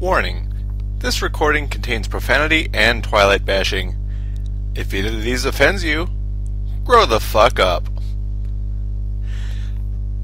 Warning. This recording contains profanity and Twilight bashing. If either of these offends you, grow the fuck up.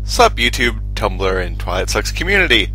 Sup YouTube, Tumblr, and Twilight Sucks community.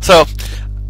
So,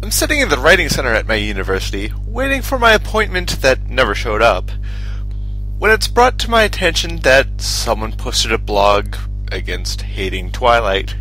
I'm sitting in the writing center at my university, waiting for my appointment that never showed up, when it's brought to my attention that someone posted a blog against hating Twilight.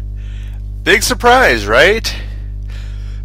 Big surprise, right?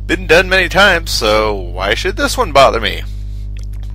Been done many times, so why should this one bother me?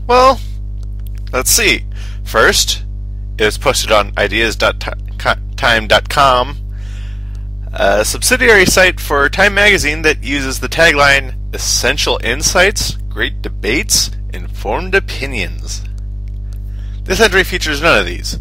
Well, let's see. First, it was posted on ideas.time.com, a subsidiary site for Time magazine that uses the tagline Essential Insights, Great Debates, Informed Opinions. This entry features none of these.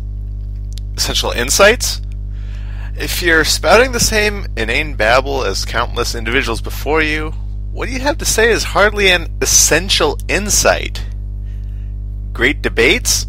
Essential Insights? If you're spouting the same inane babble as countless individuals before you, what you have to say is hardly an essential insight. Great debates?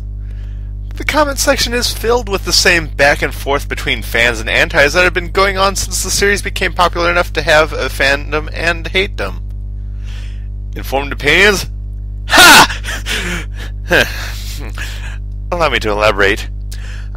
The comment section is filled with the same back and forth between fans and antis that have been going on since the series became popular enough to have a fandom and hate them. Informed opinions? Ha! Allow me to elaborate.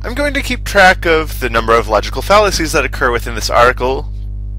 I'm going to keep track of the number of logical fallacies that occur within this article,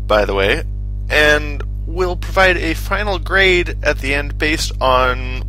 by the way, and will provide a final grade at the end based on,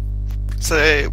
say,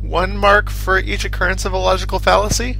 one mark for each occurrence of a logical fallacy.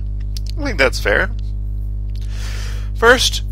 I think that's fair. First,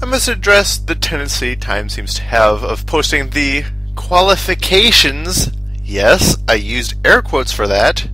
I must address the tendency Time seems to have of posting the qualifications, yes, I used air quotes for that,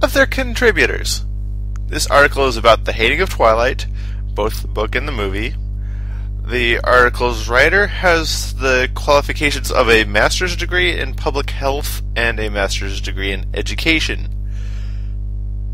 of their contributors. This article is about the hating of Twilight, both the book and the movie, the article's writer has the qualifications of a master's degree in public health and a master's degree in education,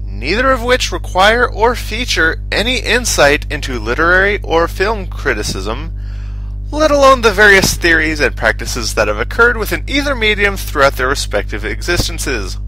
neither of which require or feature any insight into literary or film criticism, let alone the various theories and practices that have occurred within either medium throughout their respective existences.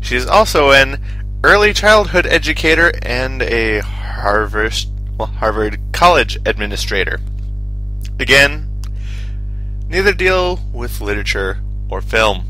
She is also an early childhood educator and a Harvard Harvard College administrator. Again, neither deal with literature or film.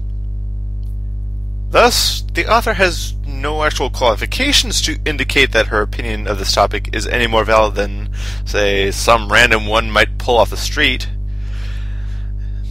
Thus, the author has no actual qualifications to indicate that her opinion of this topic is any more valid than, say, some random one might pull off the street.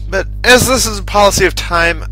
But as this is a policy of time,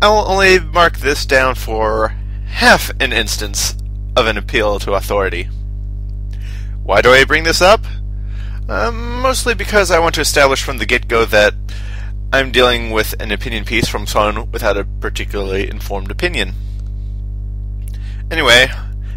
I will only mark this down for half an instance of an appeal to authority. Why do I bring this up? Um, mostly because I want to establish from the get-go that I'm dealing with an opinion piece from someone without a particularly informed opinion. Anyway,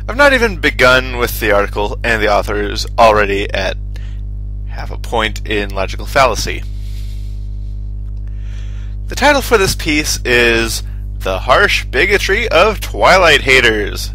I've not even begun with the article, and the author is already at half a point in logical fallacy. The title for this piece is The Harsh Bigotry of Twilight Haters.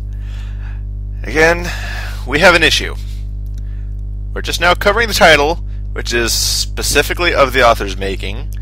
Again, we have an issue. We're just now covering the title, which is specifically of the author's making,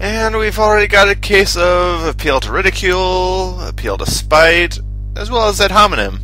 and we've already got a case of appeal to ridicule, appeal to spite, as well as ad hominem.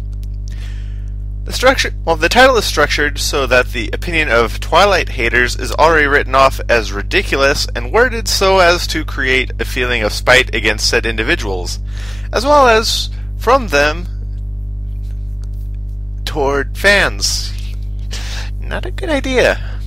The structure, well, the title is structured so that the opinion of Twilight haters is already written off as ridiculous and worded so as to create a feeling of spite against said individuals, as well as from them toward fans not a good idea.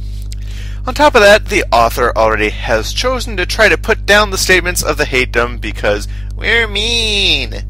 On top of that, the author already has chosen to try to put down the statements of the hate hateum because we're mean.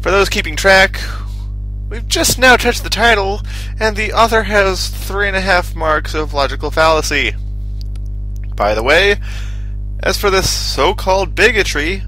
For those keeping track, we've just now touched the title, and the author has three and a half marks of logical fallacy. By the way, as for this so called bigotry,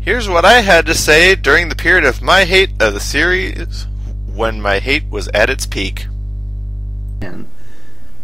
here's what I had to say during the period of my hate of the series when my hate was at its peak.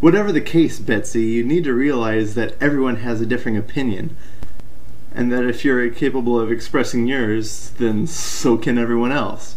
Whatever the case, Betsy, you need to realize that everyone has a differing opinion, and that if you're capable of expressing yours, then so can everyone else.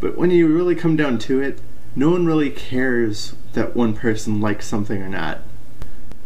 But when you really come down to it, no one really cares that one person likes something or not.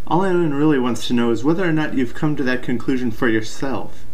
All anyone really wants to know is whether or not you've come to that conclusion for yourself.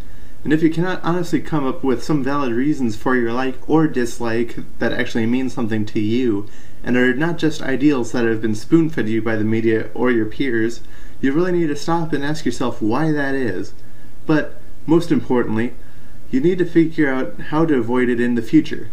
And if you cannot honestly come up with some valid reasons for your like or dislike that actually means something to you, and are not just ideals that have been spoon fed you by the media or your peers, you really need to stop and ask yourself why that is. But most importantly, you need to figure out how to avoid it in the future.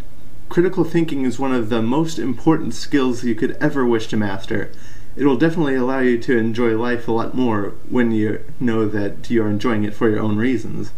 Critical thinking is one of the most important skills you could ever wish to master. It will definitely allow you to enjoy life a lot more when you know that you are enjoying it for your own reasons.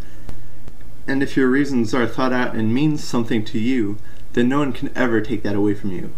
And if your reasons are thought out and mean something to you, then no one can ever take that away from you.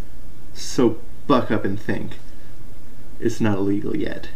So buck up and think. It's not illegal yet.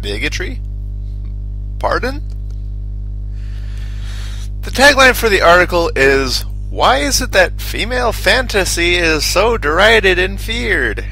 Bigotry? Pardon? The tagline for the article is Why is it that female fantasy is so derided and feared?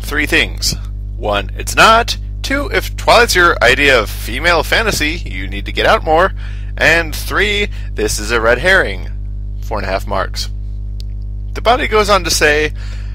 Three things. One, it's not. Two, if Twilight's your idea of female fantasy, you need to get out more. And three, this is a red herring. Four and a half marks. The body goes on to say,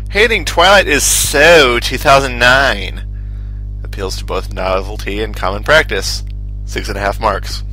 hating Twilight is so 2009. Appeals to both novelty and common practice. Six and a half marks.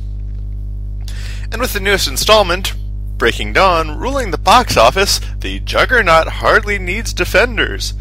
And with the newest installment, Breaking Dawn, ruling the box office, the Juggernaut hardly needs defenders.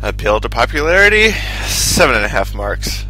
Appeal to popularity, seven and a half marks.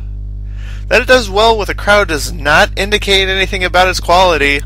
That it does well with a crowd does not indicate anything about its quality.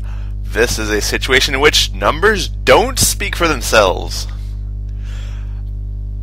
This is a situation in which numbers don't speak for themselves.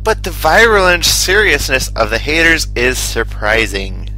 But the virulent seriousness of the haters is surprising.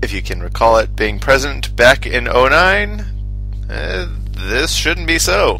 If you can recall it being present back in 09, uh, this shouldn't be so.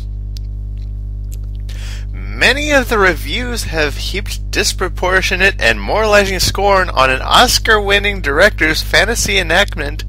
Many of the reviews have heaped disproportionate and moralizing scorn on an Oscar winning director's fantasy enactment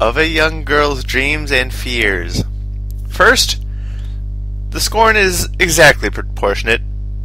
of a young girl's dreams and fears. First, the scorn is exactly proportionate,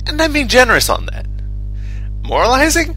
and I'm being generous on that. Moralizing?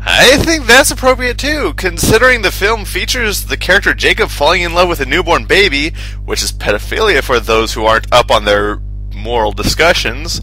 I think that's appropriate too, considering the film features the character Jacob falling in love with a newborn baby, which is pedophilia for those who aren't up on their moral discussions,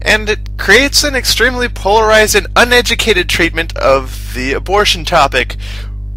and it creates an extremely polarized and uneducated treatment of the abortion topic,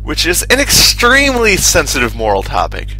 which is an extremely sensitive moral topic.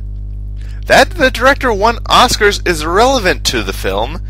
That the director won Oscars is relevant to the film,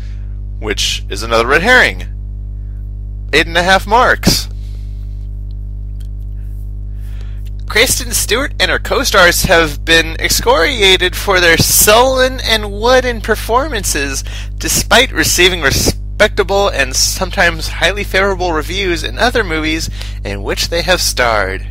which is another red herring. Eight and a half marks. Kristen Stewart and her co-stars have been excoriated for their sullen and wooden performances, despite receiving respectable and sometimes highly favorable reviews in other movies in which they have starred.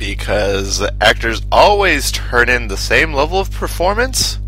Because actors always turn in the same level of performance?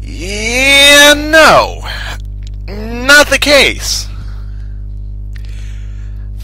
Yeah, no. Not the case.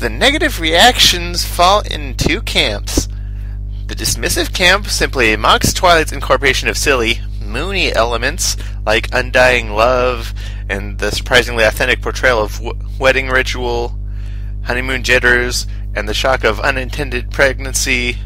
The negative reactions fall in two camps. The dismissive camp simply mocks Twilight's incorporation of silly, moony elements like undying love and the surprisingly authentic portrayal of wedding ritual, honeymoon jitters, and the shock of unintended pregnancy.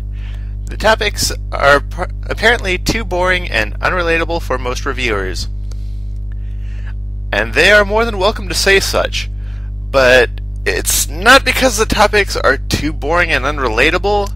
The topics are par- apparently too boring and unrelatable for most reviewers. And they are more than welcome to say such. But it's not because the topics are too boring and unrelatable,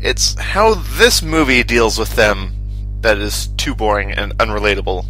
it's how this movie deals with them that is too boring and unrelatable.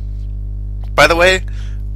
By the way,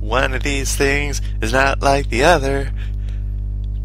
one of these things is not like the other.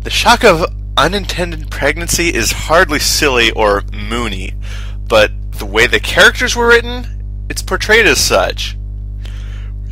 The shock of unintended pregnancy is hardly silly or moony, but the way the characters were written, it's portrayed as such.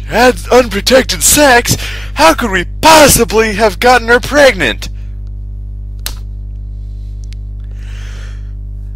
Had unprotected sex. How could we possibly have gotten her pregnant?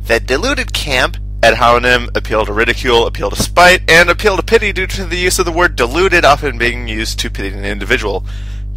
That deluded camp ad hominem appeal to ridicule, appeal to spite, and appeal to pity due to the use of the word deluded often being used to pity an individual.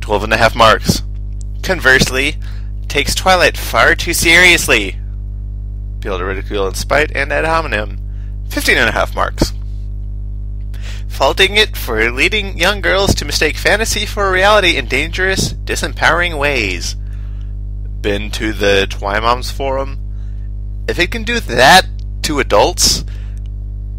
Twelve and a half marks. Conversely, takes Twilight far too seriously. Appeal to ridicule and spite and ad hominem. Fifteen and a half marks. Faulting it for leading young girls to mistake fantasy for reality in dangerous, disempowering ways. Been to the Twymoms forum? If it can do that to adults,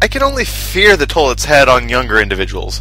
I can only fear the toll it's had on younger individuals.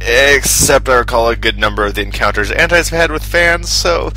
Except I recall a good number of the encounters Antis have had with fans, so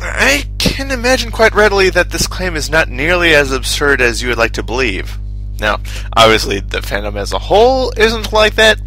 I can imagine quite readily that this claim is not nearly as absurd as you would like to believe. Now, obviously, the fandom as a whole isn't like that,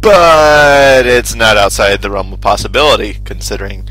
but it's not outside the realm of possibility, considering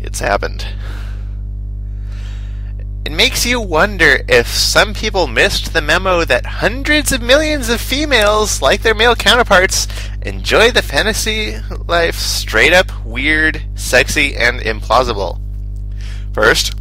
it's happened. It makes you wonder if some people missed the memo that hundreds of millions of females, like their male counterparts, enjoy the fantasy life straight up weird, sexy, and implausible. First,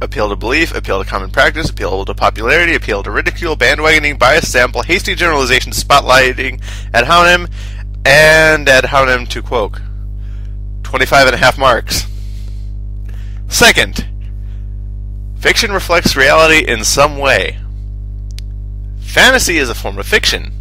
appeal to belief, appeal to common practice, appeal to popularity, appeal to ridicule, bandwagoning, bias sample, hasty generalization, spotlighting, ad hominem, and ad hominem to quote. 25 and a half marks. Second, fiction reflects reality in some way. Fantasy is a form of fiction.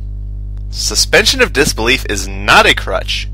Suspension of disbelief is not a crutch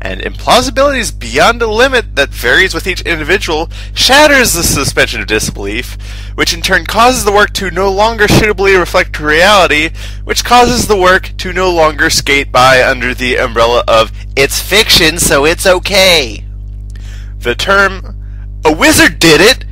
and implausibility is beyond a limit that varies with each individual, shatters the suspension of disbelief, which in turn causes the work to no longer suitably reflect reality, which causes the work to no longer skate by under the umbrella of it's fiction, so it's okay. The term a wizard did it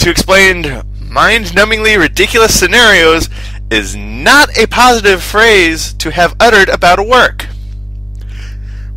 to explain mind numbingly ridiculous scenarios is not a positive phrase to have uttered about a work.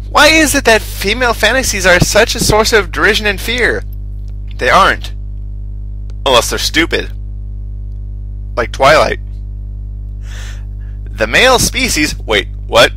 Why is it that female fantasies are such a source of derision and fear? They aren't. Unless they're stupid. Like Twilight. The male species. Wait, what?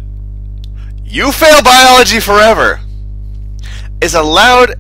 You fail biology forever! Is allowed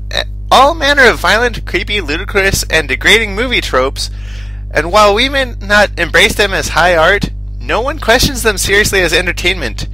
all manner of violent, creepy, ludicrous, and degrading movie tropes, and while we may not embrace them as high art, no one questions them seriously as entertainment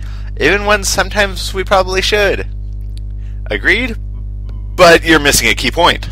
even when sometimes we probably should. Agreed? But you're missing a key point.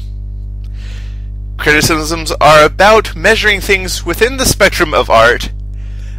Criticisms are about measuring things within the spectrum of art,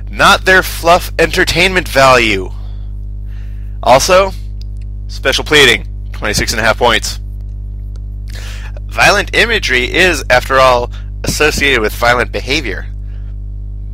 not their fluff entertainment value. Also, special pleading, 26 and a half points. Violent imagery is, after all, associated with violent behavior.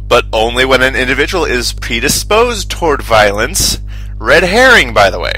But only when an individual is predisposed toward violence Red herring, by the way.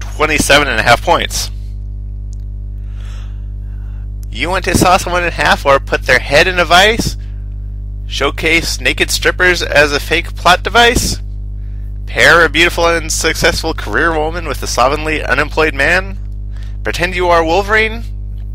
27 and a half points. You want to saw someone in half or put their head in a vice? Showcase naked strippers as a fake plot device? Pair a beautiful and successful career woman with a slovenly unemployed man? Pretend you are Wolverine?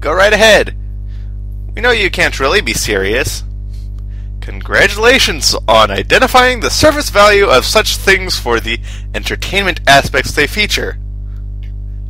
Go right ahead. We know you can't really be serious. Congratulations on identifying the surface value of such things for the entertainment aspects they feature.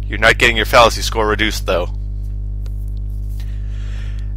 You're not getting your fallacy score reduced, though.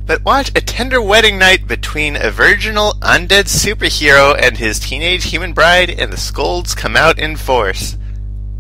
But watch a tender wedding night between a virginal undead superhero and his teenage human bride, and the scolds come out in force.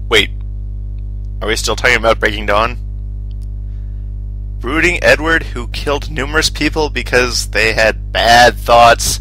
Wait, are we still talking about Breaking Dawn? Brooding Edward, who killed numerous people because they had bad thoughts,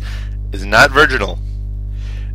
is not virginal.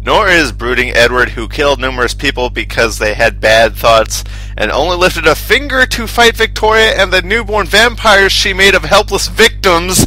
Nor is Brooding Edward, who killed numerous people because they had bad thoughts and only lifted a finger to fight Victoria and the newborn vampires she made of helpless victims,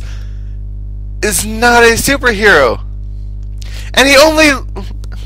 is not a superhero. And he only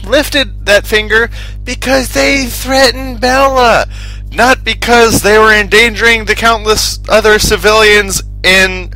lifted that finger because they threatened Bella not because they were endangering the countless other civilians in,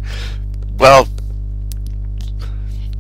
well,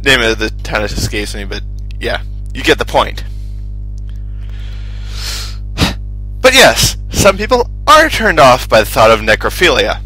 name of the town escapes me, but yeah, you get the point. But yes, some people are turned off by the thought of necrophilia.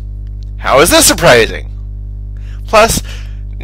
How is this surprising? Plus,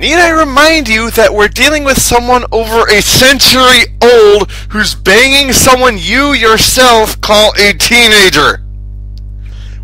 need I remind you that we're dealing with someone over a century old who's banging someone you yourself call a teenager?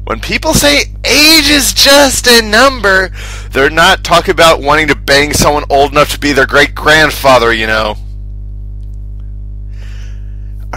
When people say age is just a number, they're not talking about wanting to bang someone old enough to be their great grandfather, you know.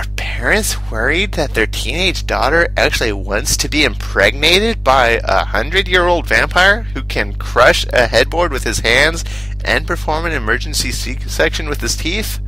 Are parents worried that their teenage daughter actually wants to be impregnated by a hundred year old vampire who can crush a headboard with his hands and perform an emergency C section with his teeth?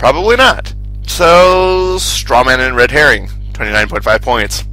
Probably not. So, strawman and red herring, 29.5 points.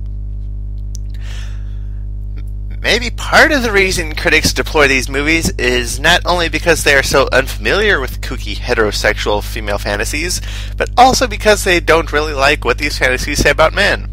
Maybe part of the reason critics deplore these movies is not only because they are so unfamiliar with kooky heterosexual female fantasies, but also because they don't really like what these fantasies say about men.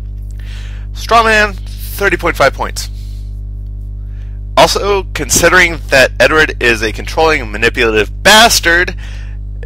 Strawman, 30.5 points. Also, considering that Edward is a controlling, manipulative bastard,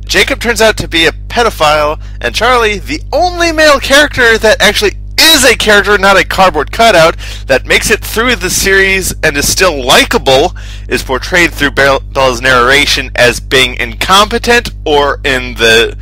Jacob turns out to be a pedophile, and Charlie, the only male character that actually is a character, not a cardboard cutout, that makes it through the series and is still likable, is portrayed through Bella's narration as being incompetent, or in the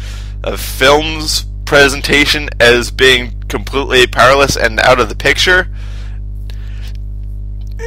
uh, film's presentation as being completely powerless and out of the picture.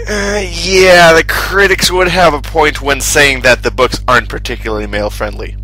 Uh, yeah, the critics would have a point when saying that the books aren't particularly male friendly.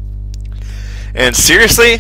And seriously,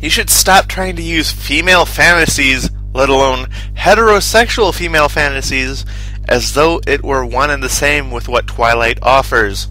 you should stop trying to use female fantasies, let alone heterosexual female fantasies, as though it were one and the same with what Twilight offers.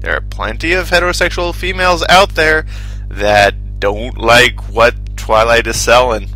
There are plenty of heterosexual females out there that don't like what Twilight is selling.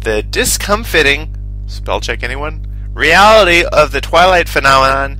The discomfiting, spell check anyone, reality of the Twilight phenomenon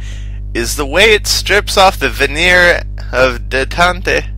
is the way it strips off the veneer of detente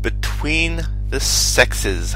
between the sexes.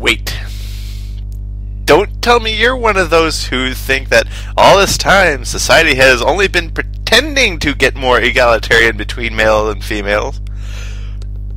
Wait. Don't tell me you're one of those who think that all this time society has only been pretending to get more egalitarian between male and females.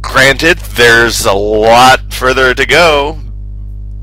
Granted, there's a lot further to go,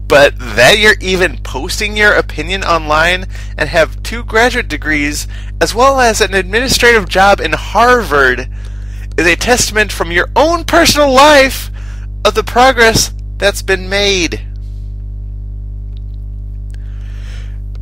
but that you're even posting your opinion online and have two graduate degrees as well as an administrative job in Harvard is a testament from your own personal life of the progress that's been made.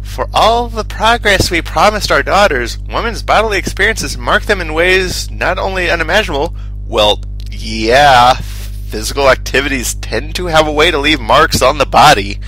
For all the progress we promised our daughters, women's bodily experiences mark them in ways not only unimaginable, well, yeah, physical activities tend to have a way to leave marks on the body,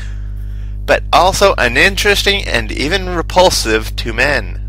but also uninteresting and even repulsive to men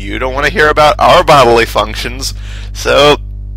you don't want to hear about our bodily functions, so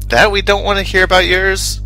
that we don't want to hear about yours,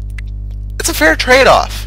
it's a fair trade off.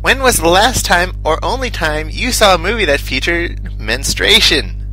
When was the last time or only time you saw a movie that featured menstruation?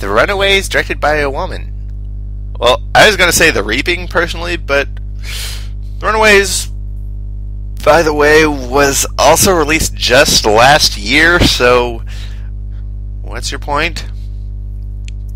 The Runaways, directed by a woman. Well, I was going to say The Reaping personally, but The Runaways, by the way, was also released just last year, so what's your point?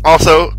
Also,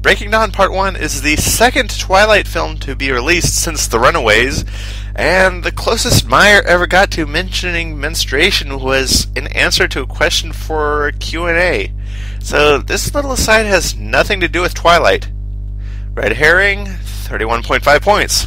Breaking Dawn Part 1 is the second Twilight film to be released since The Runaways, and the closest Meyer ever got to mentioning menstruation was in answer to a question for Q&A. So this little aside has nothing to do with Twilight. Red herring, 31.5 points.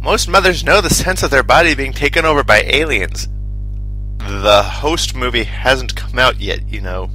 Most mothers know the sense of their body being taken over by aliens. The host movie hasn't come out yet, you know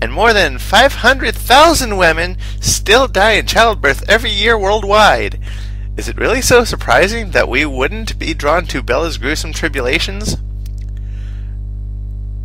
and more than 500,000 women still die in childbirth every year worldwide. Is it really so surprising that we wouldn't be drawn to Bella's gruesome tribulations?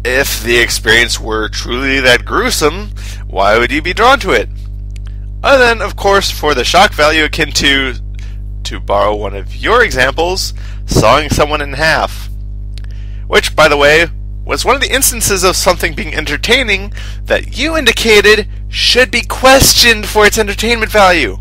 If the experience were truly that gruesome, why would you be drawn to it? Other than, of course, for the shock value akin to, to borrow one of your examples, sawing someone in half. Which, by the way, was one of the instances of something being entertaining that you indicated should be questioned for its entertainment value.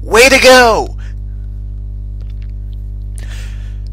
Way to go!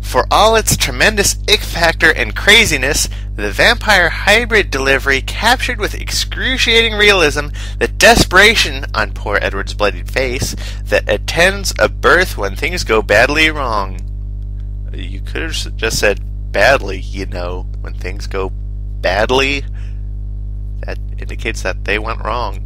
For all its tremendous ick factor and craziness, the vampire hybrid delivery captured with excruciating realism the desperation on poor Edward's bloodied face that attends a birth when things go badly wrong. You could have just said badly, you know, when things go badly, that indicates that they went wrong.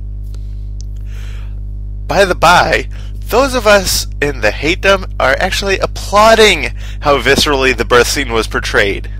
By the by, those of us in the hatedom are actually applauding how viscerally the birth scene was portrayed.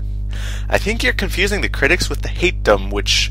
I think you're confusing the critics with the hatedom, which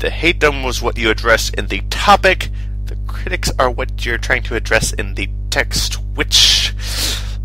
the hatedom was what you addressed in the topic. The critics are what you're trying to address in the text, which,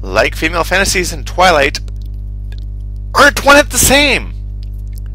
like female fantasies and Twilight, aren't one and the same.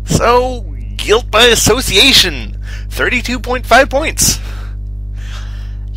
So, guilt by association, 32.5 points.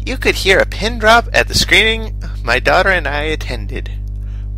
You could hear a pin drop at the screening my daughter and I attended.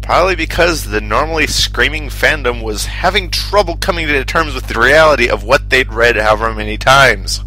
Probably because the normally screaming fandom was having trouble coming to terms with the reality of what they'd read however many times.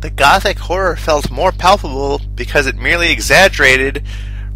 The gothic horror felt more palpable because it merely exaggerated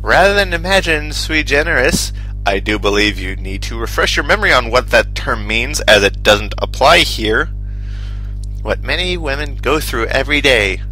rather than imagined sui generis I do believe you need to refresh your memory on what that term means, as it doesn't apply here. What many women go through every day.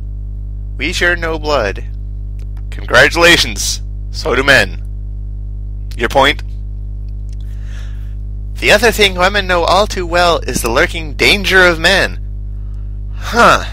We share no blood. Congratulations. So do men. Your point? The other thing women know all too well is the lurking danger of men. Huh.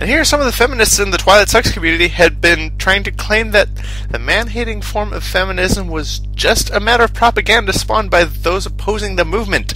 And here some of the feminists in the Twilight Sucks community had been trying to claim that the man-hating form of feminism was just a matter of propaganda spawned by those opposing the movement.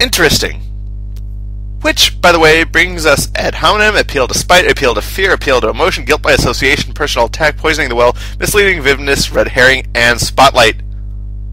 Interesting. Which, by the way, brings us ad hominem, appeal to spite, appeal to fear, appeal to emotion, guilt by association, personal attack, poisoning the well, misleading, vividness, red herring, and spotlight.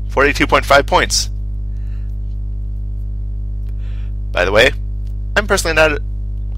42.5 points. By the way, I'm personally not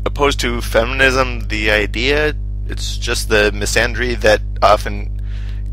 opposed to feminism, the idea. It's just the misandry that often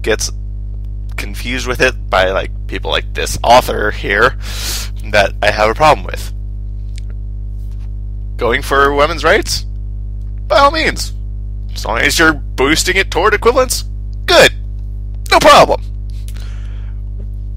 gets confused with it by like people like this author here that I have a problem with. Going for women's rights? By all means. As long as you're boosting it toward equivalence, good. No problem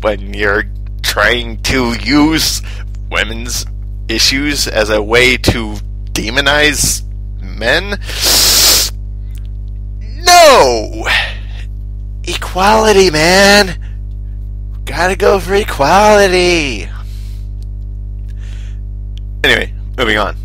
when you're trying to use women's issues as a way to demonize men. No! Equality, man! Gotta go for equality! Anyway, moving on.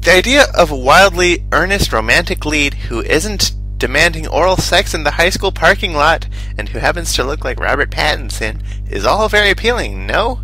The idea of a wildly earnest romantic lead who isn't demanding oral sex in the high school parking lot and who happens to look like Robert Pattinson is all very appealing, no?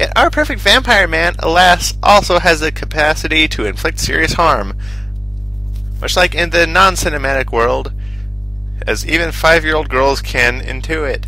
Yet our perfect vampire man, alas, also has the capacity to inflict serious harm. Much like in the non cinematic world, as even five year old girls can intuit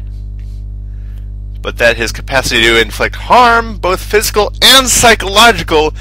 but that his capacity to inflict harm, both physical and psychological,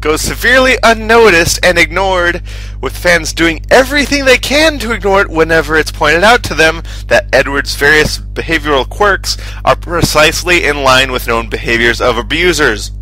goes severely unnoticed and ignored, with fans doing everything they can to ignore it whenever it's pointed out to them that Edward's various behavioral quirks are precisely in line with known behaviors of abusers.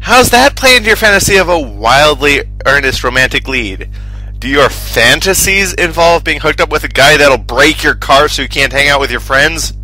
How's that play into your fantasy of a wildly earnest romantic lead? Do your fantasies involve being hooked up with a guy that'll break your car so you can't hang out with your friends?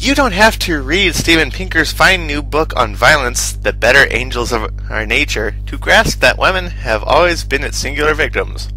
You don't have to read Steven Pinker's fine new book on violence, The Better Angels of Our Nature, to grasp that women have always been its singular victims.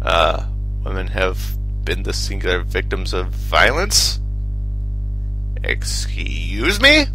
Uh, women have been the singular victims of violence? Excuse me?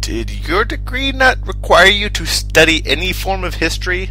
Did your degree not require you to study any form of history?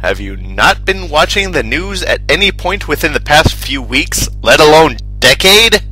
Have you not been watching the news at any point within the past few weeks, let alone decade?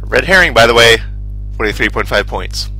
Red herring, by the way, 43.5 points.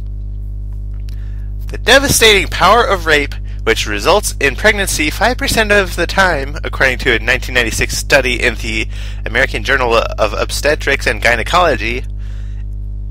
The devastating power of rape, which results in pregnancy 5% of the time, according to a 1996 study in the American Journal of Obstetrics and Gynecology,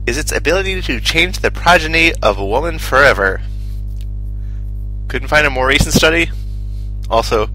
is its ability to change the progeny of a woman forever. Couldn't find a more recent study? Also,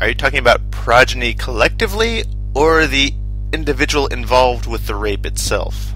are you talking about progeny collectively or the individual involved with the rape itself?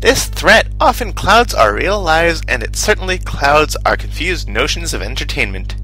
This threat often clouds our real lives, and it certainly clouds our confused notions of entertainment.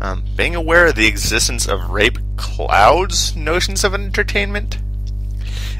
Um, being aware of the existence of rape clouds notions of entertainment?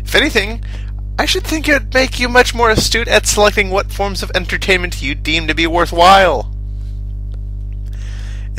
If anything, I should think it would make you much more astute at selecting what forms of entertainment you deem to be worthwhile.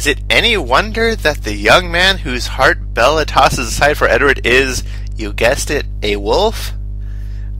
Is it any wonder that the young man whose heart Bella tosses aside for Edward is, you guessed it, a wolf?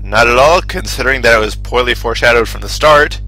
Not at all, considering that it was poorly foreshadowed from the start.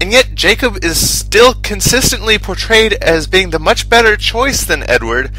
And yet Jacob is still consistently portrayed as being the much better choice than Edward,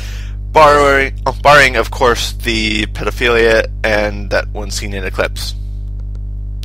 barring, oh, uh, barring of course, the pedophilia and that one scene in Eclipse.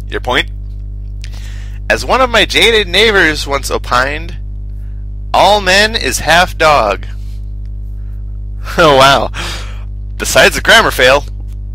Your point? As one of my jaded neighbors once opined, all men is half dog. Oh wow. Besides the grammar fail,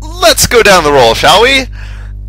let's go down the roll, shall we?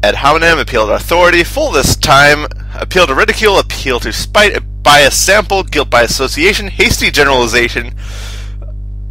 Ad hominem, appeal to authority, full this time, appeal to ridicule, appeal to spite, bias sample, guilt by association, hasty generalization,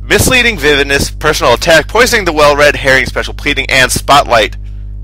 misleading vividness, personal attack, poisoning the well red herring, special pleading, and spotlight.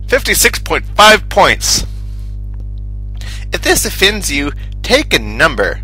56.5 points. If this offends you, take a number.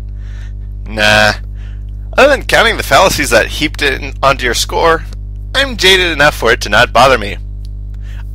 Nah. Other than counting the fallacies that heaped in onto your score, I'm jaded enough for it to not bother me.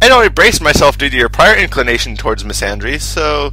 I'd already braced myself due to your prior inclination towards Miss misandry, so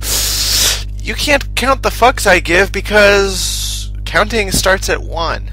you can't count the fucks I give because counting starts at one.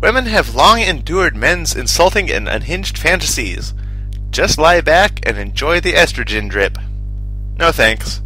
Women have long endured men's insulting and unhinged fantasies. Just lie back and enjoy the estrogen drip. No thanks.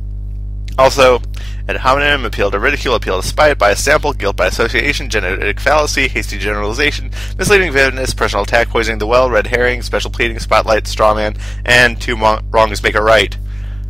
Also, ad hominem appeal to ridicule, appeal to spite, bias sample, guilt by association, genetic fallacy, hasty generalization, misleading vividness, personal attack, poisoning the well, red herring, special pleading, spotlight, strawman, and two wrongs make a right.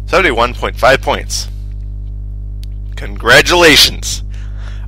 71.5 points. Congratulations!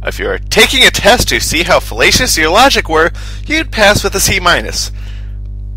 If you are taking a test to see how fallacious your logic were, you'd pass with a C minus.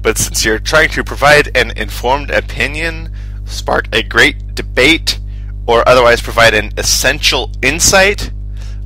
But since you're trying to provide an informed opinion, spark a great debate, or otherwise provide an essential insight,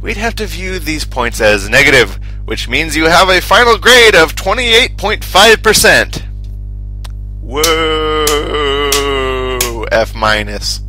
we'd have to view these points as negative, which means you have a final grade of 28.5%. Whoa, F minus.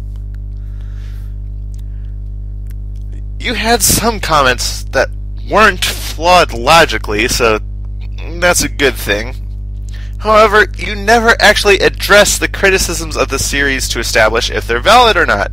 You had some comments that weren't flawed logically, so that's a good thing. However, you never actually address the criticisms of the series to establish if they're valid or not.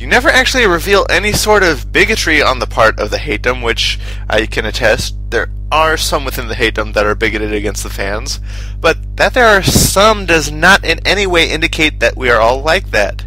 You never actually reveal any sort of bigotry on the part of the Hateum, which I can attest. There are some within the Hateum that are bigoted against the fans, but that there are some does not in any way indicate that we are all like that.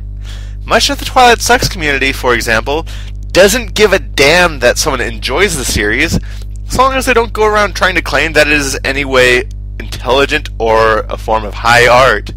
Much of the Twilight Sucks community, for example, doesn't give a damn that someone enjoys the series, as long as they don't go around trying to claim that it is any way intelligent or a form of high art.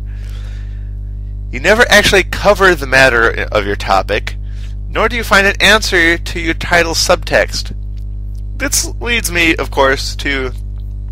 You never actually cover the matter of your topic, nor do you find an answer to your title subtext. This leads me, of course, to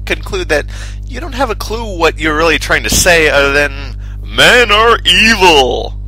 conclude that you don't have a clue what you're really trying to say other than men are evil.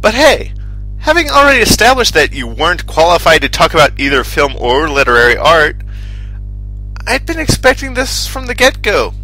But hey, having already established that you weren't qualified to talk about either film or literary art, I'd been expecting this from the get go.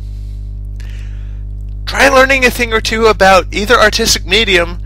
Try learning a thing or two about either artistic medium,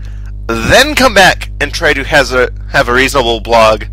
then come back and try to has a, have a reasonable blog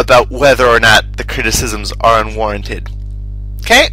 about whether or not the criticisms are unwarranted. Okay?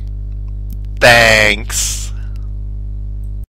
Thanks.